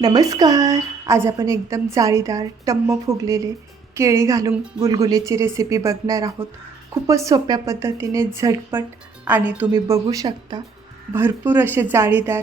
नमस्कार. आज आपण एकदम जाळीदार टम्म फुगलेले केळी घालून गुलगुलेची रेसिपी बघणार आहोत. खूपच सोप्या पद्धतीने झटपट आणि तुम्ही बघू शकता. भरपूर असे जाळीदार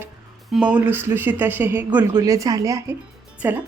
मऊ लुसलुशीत असे हे गुलगुले झाले आहे. चला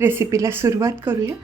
रेसिपीला सुरुवात करूया.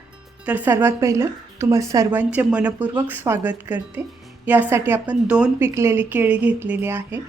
तर सर्वात पहिलं तुम्हा सर्वांचे मनपूर्वक स्वागत करते. यासाठी आपण दोन पिकलेली केळी घेतलेली आहे.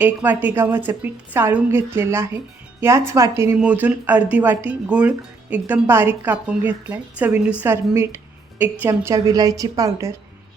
एक वाटी गव्हाचं पीठ चाळून घेतलेलं आहे. याच वाटीने मोजून अर्धी वाटी गूळ एकदम बारीक कापून घेतला आहे चवीनुसार मीठ एक चमचा विलायची पावडर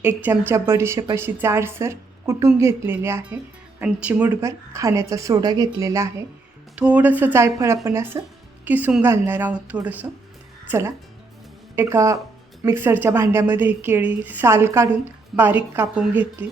एक चमचा बडीशेपाशी जाडसर कुटून घेतलेले आहे आणि चिमूटभर खाण्याचा सोडा घेतलेला आहे. थोडंसं जायफळ आपण असं किसून घालणार आहोत थोडंसं. चला एका मिक्सरच्या भांड्यामध्ये ही केळी साल काढून बारीक कापून घेतली.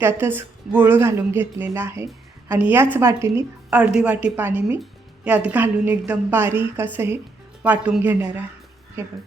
त्यातच गूळ घालून घेतलेला आहे आणि याच वाटीने अर्धी वाटी पाणी मी यात घालून एकदम बारीक असं हे वाटून घेणार आहे. हे बघ.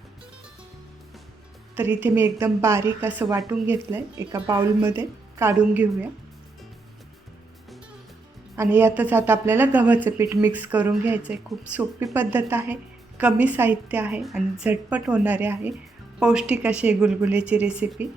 तर इथे मी एकदम बारीक असं वाटून घेतलं आहे एका बाउलमध्ये काढून घेऊया. आणि यातच आता आपल्याला गव्हाचं पीठ मिक्स करून घ्यायचं आहे खूप सोपी पद्धत आहे. कमी साहित्य आहे आणि झटपट होणारे आहे. पौष्टिक अशी गुलगुल्याची रेसिपी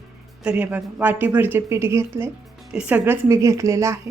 तर हे बघा वाटीभर जे पीठ घेतलं आहे ते सगळंच मी घेतलेलं आहे.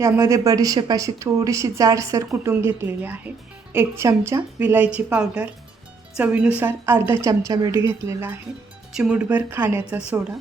यामध्ये बडीशेप अशी थोडीशी जाडसर कुटून घेतलेली आहे. एक चमचा विलायची पावडर चवीनुसार अर्धा चमचा मीठ घेतलेला आहे. चिमूटभर खाण्याचा सोडा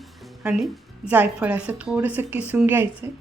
आणि जायफळ असं थोडंसं किसून घ्यायचं आहे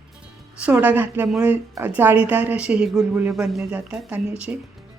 सोडा घातल्यामुळे जाळीदार असे हे गुलगुले बनले जातात आणि असे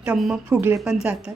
टम्म फुगले पण जातात.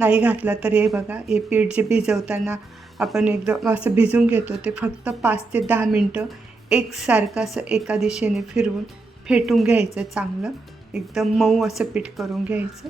नाही घातला तर हे बघा हे पीठ जे भिजवताना आपण एकदम असं भिजून घेतो ते फक्त पाच ते दहा मिनटं एकसारखं असं एका दिशेने फिरवून फेटून घ्यायचं चांगलं. एकदम मऊ असं पीठ करून घ्यायचं.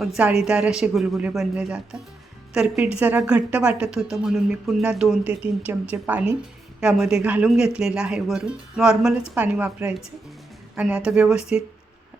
मग जाळीदार असे गुलगुले बनले जातात. तर पीठ जरा घट्ट वाटत होतं म्हणून मी पुन्हा दोन ते तीन चमचे पाणी यामध्ये घालून घेतलेलं आहे वरून. नॉर्मलच पाणी वापरायचं आणि आता व्यवस्थित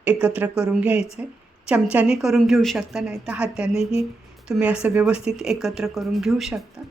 एकत्र करून घ्यायचं आहे चमच्याने करून घेऊ शकता नाही तर हातानेही तुम्ही असं व्यवस्थित एकत्र करून घेऊ शकता.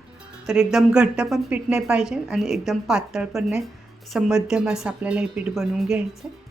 तर एकदम घट्ट पण पीठ नाही पाहिजे आणि एकदम पातळ पण नाही. असं मध्यम असं आपल्याला हे पीठ बनवून घ्यायचं आहे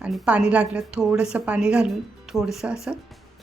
आणि पाणी लागलं थोडंसं पाणी घालून थोडंसं असं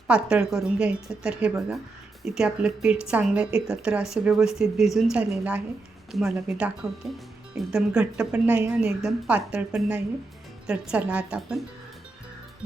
पातळ करून घ्यायचं. तर हे बघा इथे आपलं पीठ चांगलं एकत्र असं व्यवस्थित भिजून झालेलं आहे. तुम्हाला मी दाखवते. एकदम घट्ट पण नाही आणि एकदम पातळ पण नाही. आहे तर चला आता आपण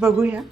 बघूया.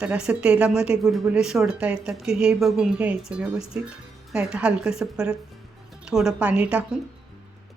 तर असं तेलामध्ये गुलगुले सोडता येतात की हे बघून घ्यायचं व्यवस्थित. नाही तर हलकंसं परत थोडं पाणी टाकून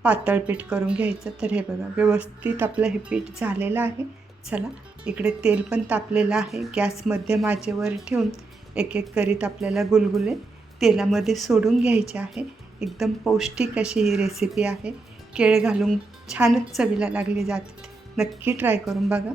पातळ पीठ करून घ्यायचं. तर हे बघा व्यवस्थित आपलं हे पीठ झालेलं आहे. चला इकडे तेल पण तापलेलं आहे. गॅस मध्यम आचेवर ठेवून एक एक करीत आपल्याला गुलगुले तेलामध्ये सोडून घ्यायचे आहे. एकदम पौष्टिक अशी ही रेसिपी आहे. केळ घालून छानच चवीला लागली जाते. नक्की ट्राय करून बघा.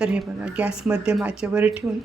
तर हे बघा गॅस मध्यम आचेवर ठेवून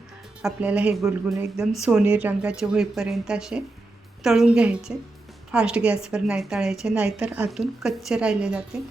आपल्याला हे गुलगुले एकदम सोनेरी रंगाचे होईपर्यंत असे तळून घ्यायचे. फास्ट गॅसवर नाही तळायचे नाहीतर आतून कच्चे राहिले जाते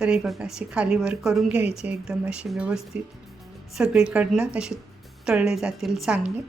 तर हे बघा असे खालीवर करून घ्यायचे एकदम असे व्यवस्थित. सगळीकडनं असे तळले जातील चांगले.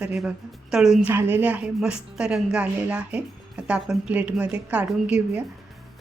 तर हे बघा तळून झालेले आहे मस्त रंग आलेला आहे. आता आपण प्लेटमध्ये काढून घेऊया.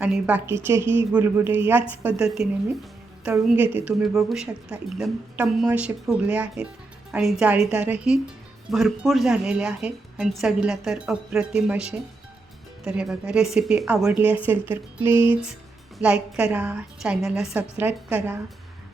आणि बाकीचेही गुलगुले याच पद्धतीने मी तळून घेते. तुम्ही बघू शकता एकदम टम्म असे फुगले आहेत. आणि जाळीदारही भरपूर झालेले आहे. आणि चवीला तर अप्रतिम असे. तर हे बघा रेसिपी आवडली असेल तर प्लीज लाईक करा चॅनलला सबस्क्राईब करा.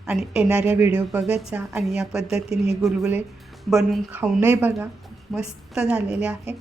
आणि येणाऱ्या व्हिडिओ बघत जा आणि या पद्धतीने हे गुलगुले बनवून खाऊनही बघा. खूप मस्त झालेले आहे.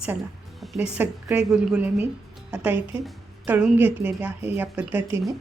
चला आपले सगळे गुलगुले मी आता इथे तळून घेतलेले आहे या पद्धतीने.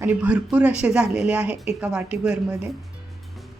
आणि भरपूर असे झालेले आहे एका वाटीभरमध्ये.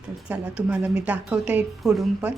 तर चला तुम्हाला मी दाखवते एक फोडून पण.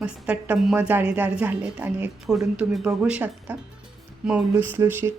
मस्त टम्म जाळीदार झालेत आणि एक फोडून तुम्ही बघू शकता. मऊ लुसलुशीत.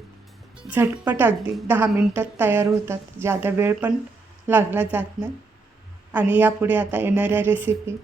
झटपट अगदी दहा मिनटात तयार होतात. ज्यादा वेळ पण लागला जात नाही. आणि यापुढे आता येणाऱ्या रेसिपी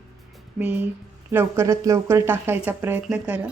मी लवकरात लवकर टाकायचा प्रयत्न करेन.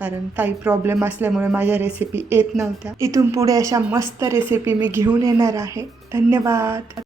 कारण काही प्रॉब्लेम असल्यामुळे माझ्या रेसिपी येत नव्हत्या. इथून पुढे अशा मस्त रेसिपी मी घेऊन येणार आहे. धन्यवाद.